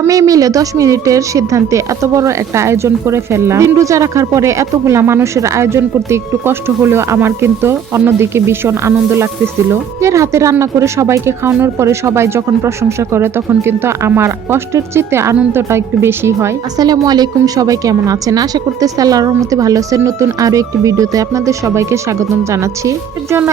আমি মিলে দশ মিনিটের সিদ্ধান্তে এত বড় একটা আয়োজন করে ফেললাম। দিন রোজা রাখার পরে এতগুলা মানুষের আয়োজন করতে একটু কষ্ট হলেও আমার কিন্তু অন্যদিকে ভীষণ আনন্দ লাগতেছিল। এর হাতে রান্না করে সবাইকে খাওয়ানোর পরে সবাই যখন প্রশংসা করে তখন কিন্তু আমার কষ্টের চিত্তে আনন্দটা একটু বেশি হয়। আসসালামু আলাইকুম, সবাই কেমন আছেন? আশা করতেছি আল্লাহর রহমতে ভালো আছেন। নতুন আরও একটি ভিডিওতে আপনাদের সবাইকে স্বাগতম জানাচ্ছি। এর জন্য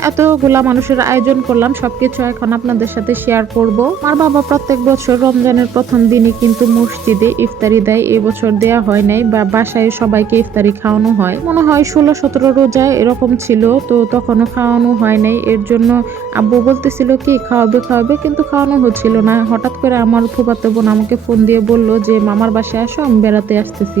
এতগুলা মানুষের আয়োজন করলাম, সবকিছু এখন আপনাদের সাথে শেয়ার করব। আমার বাবা প্রত্যেক বছর রমজানের প্রথম দিনে কিন্তু মসজিদে ইফতারি দেয়। এই বছর দেয়া হয় নাই, বা বাসায় সবাইকে ইফতারি খাওয়ানো হয়। মনে হয় ষোলো সতেরো রোজা এরকম ছিল, তো তখনও খাওয়ানো হয় নাই। এর জন্য আব্বু বলতেছিল, কি, খাওয়াবে খাওয়াবে? কিন্তু খাওয়ানো হচ্ছিল না। হঠাৎ করে আমার ফুফাতো বোন আমাকে ফোন দিয়ে বলল যে, মামার বাসায় আসো, আমি বেড়াতে আসতেছি।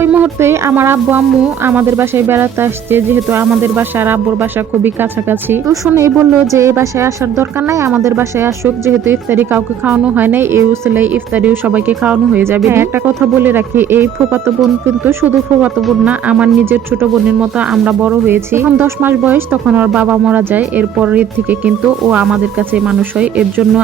ওই মুহূর্তে আমার আব্বু, আম্মু আমাদের বাসায় বেড়াতে আসছে, যেহেতু আমাদের বাসা আর আব্বুর বাসা খুবই কাছাকাছি। তো শুনেই বলল যে এই বাসায় আসার দরকার নাই, আমাদের বাসায় আসুক, যেহেতু ইফতারি কাউকে খাওয়ানো হয় নাই এই উসিলাই ইফতারিও সবাইকে খাওয়ানো হয়ে যাবে হ্যাঁ, একটা কথা বলে রাখি এই ফুফাতো বোন কিন্তু শুধু ফুফাতো বোন না আমার নিজের ছোট বোনের মতো আমরা বড় হয়েছি। যখন দশ মাস বয়স তখন ওর বাবা মারা যায়। এরপরের থেকে কিন্তু ও আমাদের কাছে মানুষ হয়। এর জন্য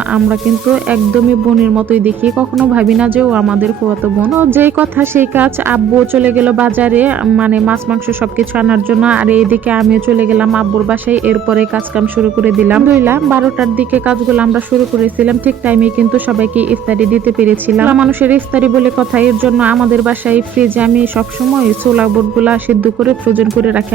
আমরা কিন্তু একদমই বোনের মতোই দেখি। কখনো ভাবি না যে ও আমাদের ফুফাতো বোন। তো যেই কথা সেই কাজ আব্বু চলে গেল বাজারে মানে মাছ মাংস সবকিছু আনার জন্য। আর এইদিকে আমিও চলে গেলাম আব্বুর বাসায়। এরপরে কাজ কাম শুরু করে দিলাম। দুইলা বারোটার দিকে কাজগুলো আমরা শুরু করেছিলাম। ঠিক টাইমে কিন্তু সবাইকে ইফতারি দিতে পেরেছিলাম। মানুষের ইফতারি বলে কথা, এর জন্য আমাদের বাসায় ফ্রিজে আমি সবসময় ছোলা বুটগুলা সিদ্ধ করে ফ্রোজেন করে রাখি।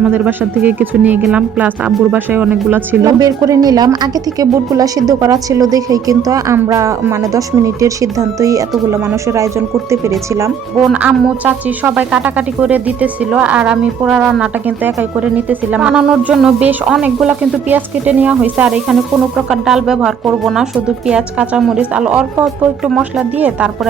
আমাদের বাসা থেকে কিছু নিয়ে গেলাম প্লাস আব্বুর বাসায় অনেকগুলা ছিল। বের করে নিলাম। আগে থেকে বুটগুলা সিদ্ধ করা ছিল দেখেই কিন্তু আমরা মানে দশ মিনিটের সিদ্ধান্তই এতগুলো মানুষের আয়োজন করতে পেরেছিলাম। বোন, আম্মু, চাচি সবাই কাটাকাটি করে দিতেছিল আর আমি পুরো রান্নাটা কিন্তু একাই করে নিতেছিলাম। বানানোর জন্য বেশ অনেকগুলা কিন্তু পেঁয়াজ কেটে নেওয়া হয়েছে আর এখানে কোনো প্রকার ডাল ব্যবহার করব না, শুধু পেঁয়াজ, কাঁচামরিচ আর অল্প অল্প একটু মশলা দিয়ে তারপরে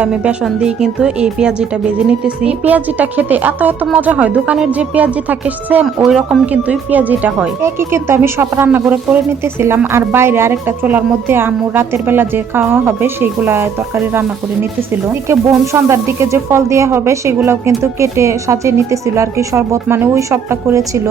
আমি বেসন দিয়ে কিন্তু এই পেঁয়াজিটা বেজে নিতেছি। এই পেঁয়াজিটা খেতে এত এত মজা হয়, দোকানের যে পেঁয়াজি থাকে সেম ওই রকম কিন্তু পেঁয়াজিটা হয়। একই কিন্তু আমি সব রান্না করে করে নিতেছিলাম, আর বাইরে আরেকটা চোলার মধ্যে আম্মু রাতের বেলা যে খাওয়া হবে সেইগুলা তরকারি রান্না করে নিতেছিল। দিকে বোন সন্ধ্যার দিকে যে ফল দেওয়া হবে সেগুলাও কিন্তু কেটে সাজিয়ে নিতেছিল, আর কি শরবত মানে ওই সবটা করেছিল।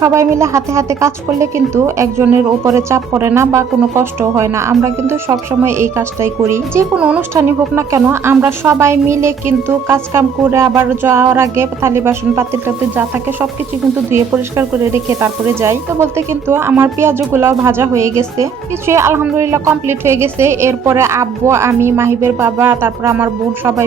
সবাই মিলে হাতে হাতে কাজ করলে কিন্তু একজনের উপরে চাপ পড়ে না বা কোনো কষ্ট হয় না। আমরা কিন্তু সব সময় এই কাজটাই করি। যে কোনো অনুষ্ঠানই হোক না কেন আমরা সবাই মিলে কিন্তু কাজ কাম করে আবার যাওয়ার আগে থালি, বাসন পাতিল টাতিল যা থাকে সবকিছু কিন্তু ধুয়ে পরিষ্কার করে রেখে তারপরে যাই। তো বলতে কিন্তু আমার পেঁয়াজগুলাও ভাজা হয়ে গেছে। কিছু আলহামদুলিল্লাহ কমপ্লিট হয়ে গেছে। এরপরে আব্বু, আমি, মাহিবের বাবা, তারপর আমার বোন সবাই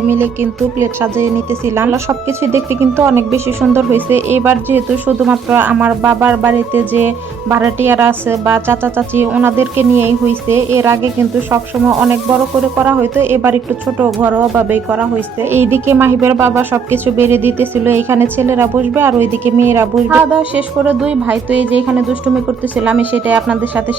মিলে কিন্তু প্লেট সাজিয়ে নিতেছিলাম। সবকিছু দেখতে কিন্তু অনেক বেশি সুন্দর হয়েছে। এবার যেহেতু শুধুমাত্র আমার বাবার বাড়িতে যে ভাড়াটিয়ারা আছে বা চাচা, চাচি, ওনাদেরকে নিয়েই হয়েছে এর আগে কিন্তু সবসময় অনেক বড় করে করা হয়তো এবার একটু ছোট ঘরোয়া ভাবেই করা হয়েছে। এইদিকে মাহিবের বাবা সবকিছু বেড়ে দিতেছিল এখানে ছেলেরা বসবে আর ওইদিকে মেয়েরা বসবে। খাওয়া দাওয়া শেষ করে দুই ভাই তো এই যে এখানে দুষ্টুমি করতেছিল, আমি সেটাই আপনাদের সাথে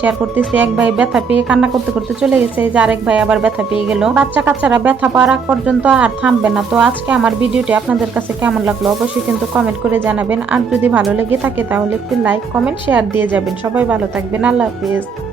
শেয়ার করতেছি। এক ভাই ব্যথা পেয়ে কান্না করতে করতে চলে গেছে যে আরেক ভাই আবার ব্যথা পেয়ে গেল। বাচ্চা কাচ্চারা ব্যথা পাওয়ার আগ পর্যন্ত আর থামবে না। তো আজকে আমার ভিডিওটি আপনাদের কাছে কেমন লাগল অবশ্যই কিন্তু কমেন্ট করে জানাবেন। আর যদি ভালো লেগে থাকে তাহলে একটি লাইক কমেন্ট শেয়ার দিয়ে যাবেন। সবাই ভালো থাকবেন। আল্লাহ হাফিজ।